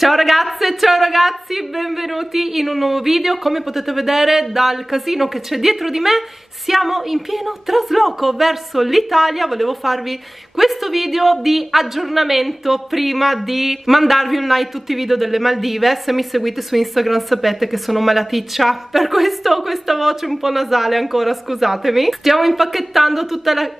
Ciao ragazze, ciao ragazzi, benvenuti in un nuovo video. Come potete vedere dal casino che c'è dietro di me Siamo in pieno trasloco verso l'Italia. Volevo farvi questo video di aggiornamento Prima di mandarvi online tutti i video delle Maldive. Se mi seguite su Instagram sapete che sono malaticcia. Per questo ho questa voce un po' nasale ancora, scusatemi. Stiamo impacchettando tutta la,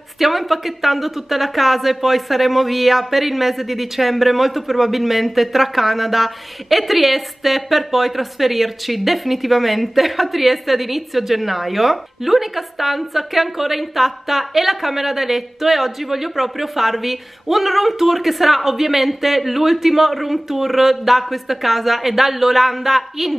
stiamo impacchettando tutta la casa e poi saremo via per il mese di dicembre Molto probabilmente tra Canada Canada e Trieste per poi trasferirci definitivamente a Trieste ad inizio gennaio. L'unica stanza che è ancora intatta è la camera da letto e oggi voglio proprio farvi un room tour che sarà ovviamente l'ultimo room tour da questa casa e dall'Olanda in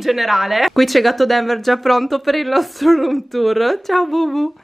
generale. Qui c'è Gatto Denver già pronto per il nostro room tour. Ciao Bubu!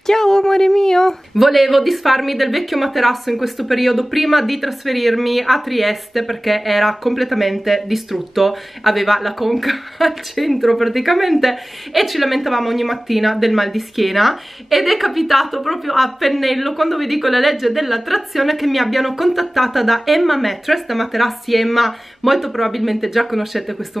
Ciao amore mio! Volevo disfarmi del vecchio materasso in questo periodo prima di trasferirmi a Trieste perché era completamente distrutto, aveva la conca al centro praticamente e ci lamentavamo ogni mattina del mal di schiena ed è capitato proprio a pennello quando vi dico la legge dell'attrazione che mi abbiano contattata da Emma Mattress, da Materassi Emma, molto probabilmente già conoscete questo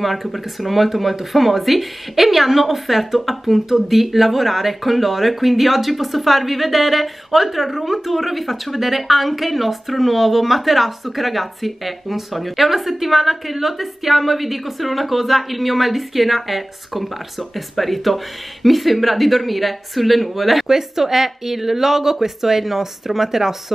marchio perché sono molto molto famosi e mi hanno offerto appunto di lavorare con loro e quindi oggi posso farvi vedere? Oltre al room tour vi faccio vedere anche il nostro nuovo materasso che ragazzi è un sogno. È una settimana che lo testiamo e vi dico solo una cosa il mio mal di schiena è scomparso è sparito. Mi sembra di dormire sulle nuvole. Questo è il logo questo è il nostro materasso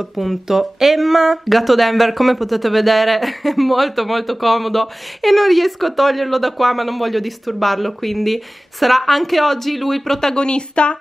appunto. Emma Gatto Denver come potete vedere è molto molto comodo e non riesco a toglierlo da qua ma non voglio disturbarlo quindi sarà anche oggi lui il protagonista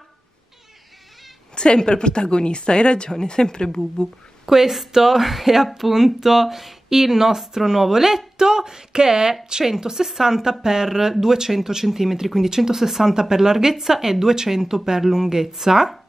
sempre il protagonista, hai ragione, sempre Bubu. Questo è appunto il nostro nuovo letto che è 160 x 200 cm, quindi 160 per larghezza e 200 per lunghezza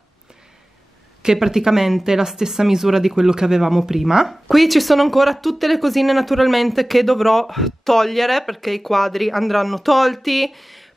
che è praticamente la stessa misura di quello che avevamo prima. Qui ci sono ancora tutte le cosine naturalmente che dovrò togliere perché i quadri andranno tolti,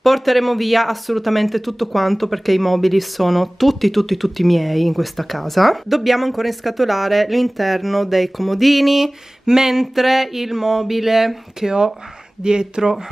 porteremo via assolutamente tutto quanto perché i mobili sono tutti tutti tutti miei in questa casa. Dobbiamo ancora inscatolare l'interno dei comodini mentre il mobile che ho dietro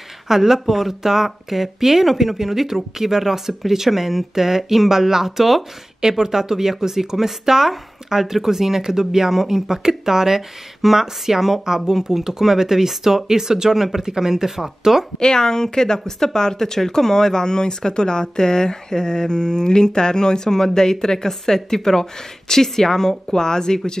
alla porta che è pieno pieno pieno di trucchi verrà semplicemente imballato e portato via così come sta. Altre cosine che dobbiamo impacchettare ma siamo a buon punto. Come avete visto il soggiorno è praticamente fatto e anche da questa parte c'è il comò e vanno inscatolate ehm, l'interno insomma dei tre cassetti però ci siamo quasi qui ci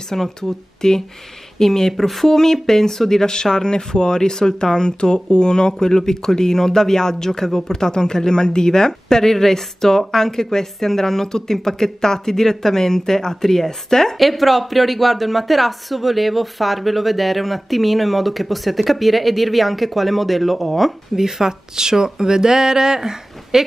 sono tutti i miei profumi penso di lasciarne fuori soltanto uno quello piccolino da viaggio che avevo portato anche alle Maldive. Per il resto anche questi andranno tutti impacchettati direttamente a Trieste. E proprio riguardo il materasso volevo farvelo vedere un attimino in modo che possiate capire e dirvi anche quale modello ho. Vi faccio vedere. E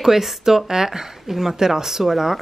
questo è il materasso là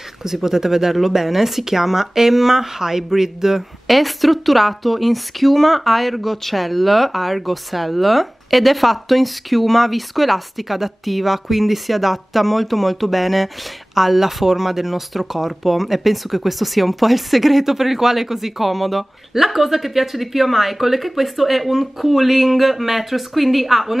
così potete vederlo bene, si chiama Emma Hybrid. È strutturato in schiuma Aergocell, Aergocell ed è fatto in schiuma viscoelastica adattiva, quindi si adatta molto molto bene alla forma del nostro corpo e penso che questo sia un po' il segreto per il quale è così comodo. La cosa che piace di più a Michael è che questo è un cooling mattress, quindi ha un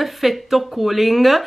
effetto cooling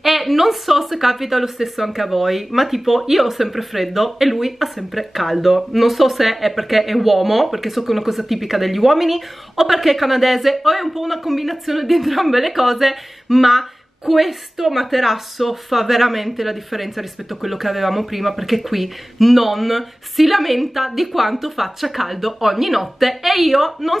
e non so se capita lo stesso anche a voi, ma tipo io ho sempre freddo e lui ha sempre caldo. Non so se è perché è uomo, perché so che è una cosa tipica degli uomini, o perché è canadese, o è un po' una combinazione di entrambe le cose, ma questo materasso fa veramente la differenza rispetto a quello che avevamo prima perché qui non si lamenta di quanto faccia caldo ogni notte e io non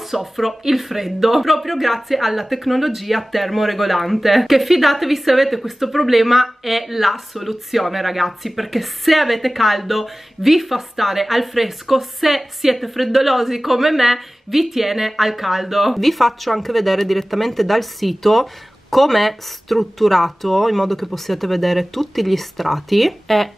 soffro il freddo proprio grazie alla tecnologia termoregolante. Che fidatevi se avete questo problema è la soluzione ragazzi perché se avete caldo vi fa stare al fresco se siete freddolosi come me vi tiene al caldo. Vi faccio anche vedere direttamente dal sito com'è strutturato in modo che possiate vedere tutti gli strati è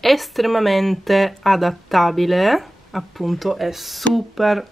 estremamente adattabile appunto è super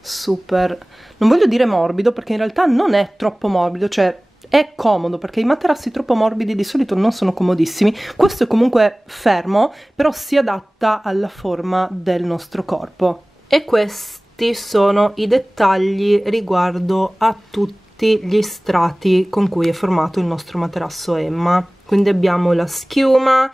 super non voglio dire morbido perché in realtà non è troppo morbido cioè è comodo perché i materassi troppo morbidi di solito non sono comodissimi questo è comunque fermo però si adatta alla forma del nostro corpo. E questi sono i dettagli riguardo a tutti tutti gli strati con cui è formato il nostro materasso Emma quindi abbiamo la schiuma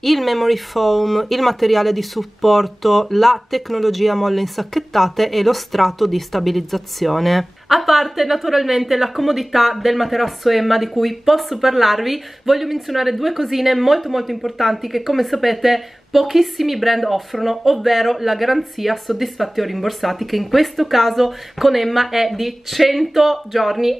il memory foam, il materiale di supporto, la tecnologia molle insacchettate e lo strato di stabilizzazione. Parte naturalmente la comodità del materasso Emma di cui posso parlarvi, voglio menzionare due cosine molto molto importanti che come sapete pochissimi brand offrono, ovvero la garanzia soddisfatti o rimborsati che in questo caso con Emma è di 100 giorni,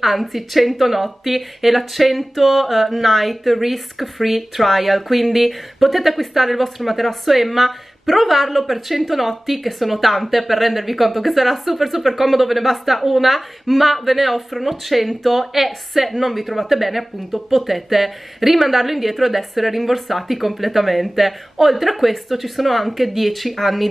anzi 100 notti e la 100 uh, night risk free trial, quindi potete acquistare il vostro materasso Emma provarlo per 100 notti, che sono tante per rendervi conto che sarà super super comodo, ve ne basta una, ma ve ne offrono 100 e se non vi trovate bene appunto potete rimandarlo indietro ed essere rimborsati completamente. Oltre a questo ci sono anche 10 anni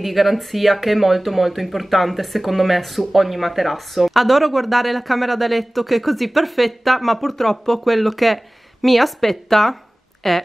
di garanzia che è molto molto importante secondo me su ogni materasso. Adoro guardare la camera da letto che è così perfetta, ma purtroppo quello che mi aspetta è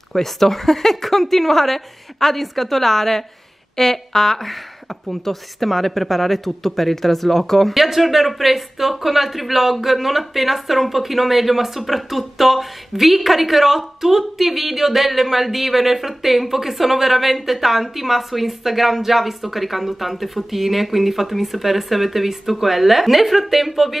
questo, continuare ad inscatolare e a appunto sistemare e preparare tutto per il trasloco. Vi aggiornerò presto con altri vlog, non appena starò un pochino meglio, ma soprattutto vi caricherò tutti i video delle Maldive nel frattempo, che sono veramente tanti, ma su Instagram già vi sto caricando tante fotine, quindi fatemi sapere se avete visto quelle. Nel frattempo vi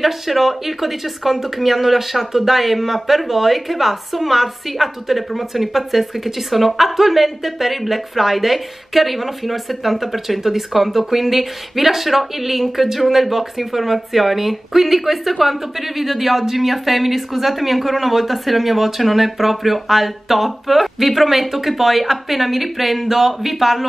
lascerò il codice sconto che mi hanno lasciato da Emma per voi, che va a sommarsi a tutte le promozioni pazzesche che ci sono attualmente per il Black Friday, che arrivano fino al 70% di sconto sconto quindi vi lascerò il link giù nel box informazioni. Quindi questo è quanto per il video di oggi mia family. Scusatemi ancora una volta se la mia voce non è proprio al top. Vi prometto che poi appena mi riprendo vi parlo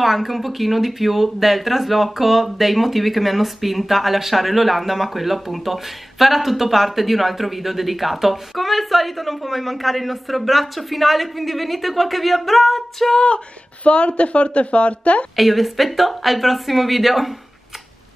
anche un pochino di più del trasloco dei motivi che mi hanno spinta a lasciare l'Olanda ma quello appunto farà tutto parte di un altro video dedicato. Come al solito non può mai mancare il nostro braccio finale quindi venite qua che vi abbraccio! Forte forte forte. E io vi aspetto al prossimo video.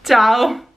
Ciao